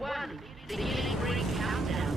one. Beginning ring countdown.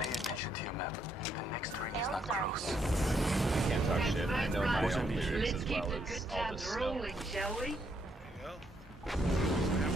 Pay attention to your map. The next ring is not close. I can't talk shit. I know my Wasn't own me. lyrics Let's as keep well the as good all times this stuff. rolling, shall we?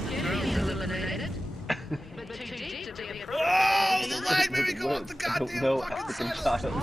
There Jenny eliminated. but too deep to be a pro. Oh, the line made me go off the I don't goddamn know fucking African silence. child.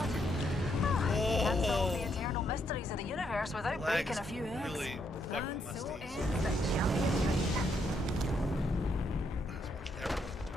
That's all Oh, the eternal mysteries of the universe without lag breaking a few eggs. really fucking And so musty. ends the championship.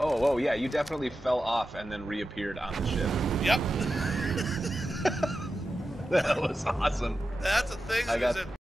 Oh, whoa, yeah, you definitely fell off and then reappeared on the ship. Yep. that was awesome. That's a thing. I got- it